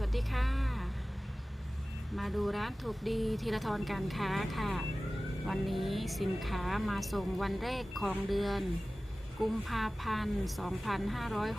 สวัสดีค่ะ มาดูร้านถูกดีธีรทรการค้าค่ะ วันนี้สินค้ามาส่งวันแรกของเดือน กุมภาพันธ์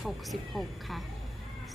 2566 ค่ะ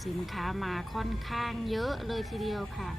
สินค้ามาค่อนข้างเยอะเลยทีเดียวค่ะ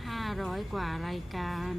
500 กว่ารายการ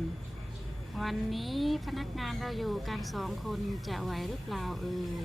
วันนี้พนักงานเราอยู่กันสองคนจะไหวหรือเปล่าเอ่ย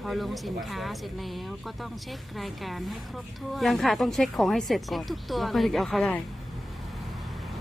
พอลงสินค้าเสร็จแล้วก็ต้องเช็ครายการให้ครบถ้วนยังค่ะต้องเช็คของให้เสร็จก่อนเช็คทุกตัวแล้วก็ถึงจะเอาเข้าได้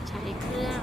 ใช้เครื่อง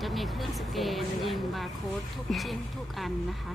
จะมีเครื่องสแกนยิงบาร์โค้ดทุกชิ้นทุกอันนะคะ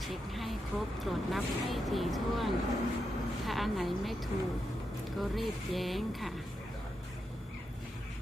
เช็คให้ครบตรวจนับให้ถี่ถ้วน ถ้าอันไหนไม่ถูกก็รีบแย้งค่ะ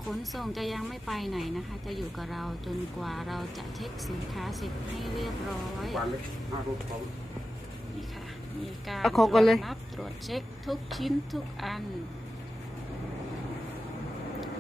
ขนส่งจะยังไม่ไปไหนนะคะ จะอยู่กับเราจนกว่าเราจะเช็คสินค้าเสร็จให้เรียบร้อยวันเล็กห้ารูปของนี่ค่ะ มีการเอาของก่อนเลย ตรวจนับตรวจเช็คทุกชิ้นทุกอัน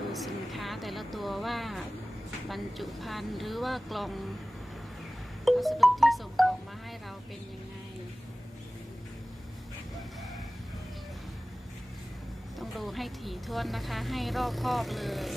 ดูสินค้าแต่ละตัวว่าบรรจุภัณฑ์หรือว่ากล่องวัสดุที่ส่งของมาให้เราเป็นยังไง ต้อง ดูให้ถี่ถ้วนนะคะ ให้รอบคอบเลย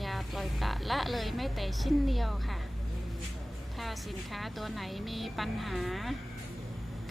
อย่าปล่อยปละละเลยไม่แต่ชิ้นเดียวค่ะ ถ้าสินค้าตัวไหนมีปัญหา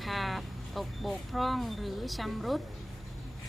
ขาดตกบกพร่องหรือชำรุด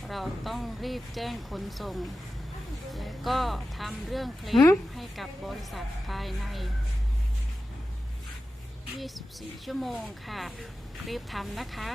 เราต้องรีบแจ้งขนส่ง และก็ทำเรื่องเคลหืมมให้กับบริษัทภายใน 24 ชั่วโมงค่ะ รีบทำนะคะ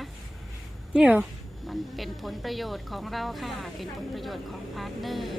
นี่เหรอ มันเป็นผลประโยชน์ของเราค่ะ เป็นผลประโยชน์ของพาร์ทเนอร์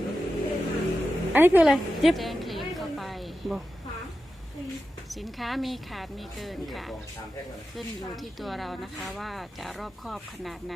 อันนี้คืออะไรจิ๊บแจ้งเคลมเข้าไป บอกสินค้ามีขาดมีเกินค่ะ ขึ้นอยู่ที่ตัวเรานะคะว่าจะรอบคอบขนาดไหน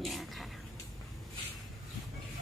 เนี่ยค่ะ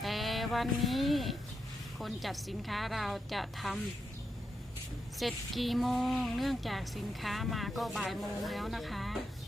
แต่วันนี้ คนจัดสินค้าเราจะทำเสร็จกี่โมง เนื่องจากสินค้ามาก็บ่ายโมงแล้วนะคะก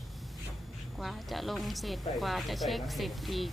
ว่าจะลงเสร็จกว่าจะเช็คเสร็จอีก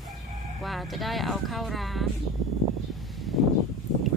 กว่าจะได้เอาเข้าร้าน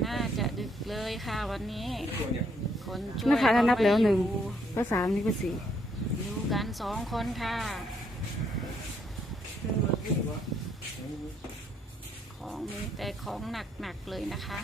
น่าจะดึกเลยค่ะวันนี้ คนช่วยนะคะถ้านับแล้วหนึ่งก็ไม่อยู่ภาษามนี่เป็นสี่อยู่กันสองคนค่ะ ของมีแต่ของหนักๆเลยนะคะ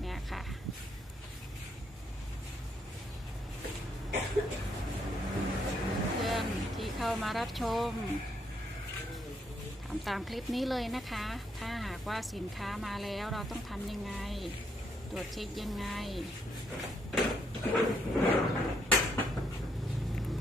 เนี่ยค่ะเพื่อนที่ เข้ามารับชมทำตามคลิปนี้เลยนะคะ ถ้าหากว่าสินค้ามาแล้วเราต้องทำยังไง ตรวจเช็คยังไง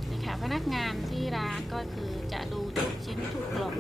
นี่ค่ะพนักงานที่ร้านก็คือจะดูทุกชิ้นทุกกล่อง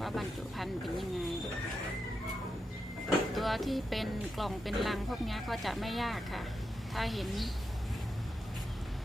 ว่าบรรจุภัณฑ์เป็นยังไง ตัวที่เป็นกล่องเป็นลังพวกนี้ก็จะไม่ยากค่ะ ถ้าเห็น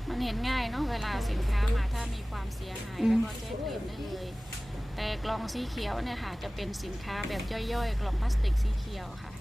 มันเห็นง่ายเนาะเวลาสินค้ามาถ้ามีความ แล้วก็แจ้งเตือนได้เลย แต่กล่องสีเขียวเนี่ยค่ะจะเป็นสินค้าแบบย่อยๆ กล่องพลาสติกสีเขียวค่ะ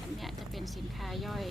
อันเนี้ยจะเป็นสินค้าย่อย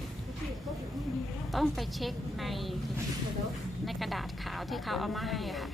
ต้องไปเช็คในในกระดาษขาวที่เขาเอามาให้ค่ะ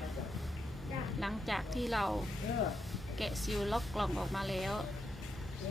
หลังจากที่เราแกะซีลล็อกกล่องออกมาแล้ว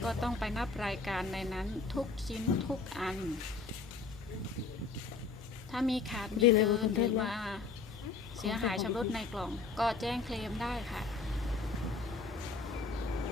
ก็ต้องไปนับรายการในนั้นทุกชิ้นทุกอัน ถ้ามีขาดมีเกินหรือว่า สียหายชำรุดในกล่อง ก็แจ้งเคลมได้ค่ะ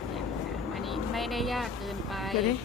เนี่ยค่ะอันนี้ไม่ได้ยากเกินไป เดี๋ยวดิ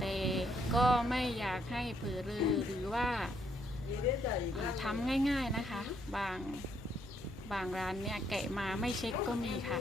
แต่ก็ไม่อยากให้ผือรือหรือว่าอ่าทำง่ายๆนะคะ บางบางร้านเนี่ยแกะมาไม่เช็คก็มีค่ะ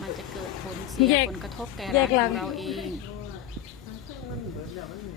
มันจะเกิดผลเสีแยยกผลกระทบแก่แยร้านกขลัองงเราเอง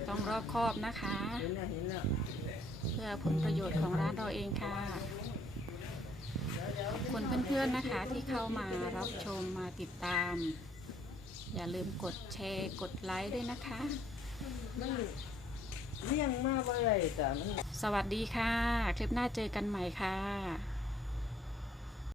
ต้องรอบคอบนะคะ เพื่อผลประโยชน์ของร้านเราเองค่ะขอบคุณ เพื่อนๆนะคะที่เข้ามารับชมมาติดตาม อย่าลืมกดแชร์กดไลค์ด้วยนะคะ เลี้ยงมาบ่ได้จ้ะมันสวัสดีค่ะ คลิปหน้าเจอกันใหม่ค่ะ